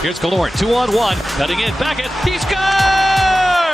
Here's Killorn, two on one, cutting in, back it, he scores!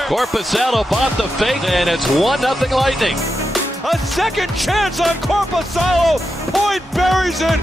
Korpisalo bought the fake, and it's 1 nothing Lightning. A second chance on Korpisalo, Point buries it.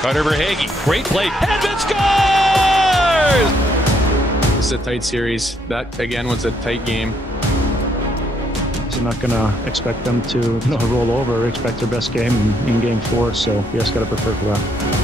Carter Verhaeghe, great play, Hedman scores! It's a tight series. That, again, was a tight game. You're not going to expect them to you roll over. Expect their best game in, in game four. So we just got to prepare for that.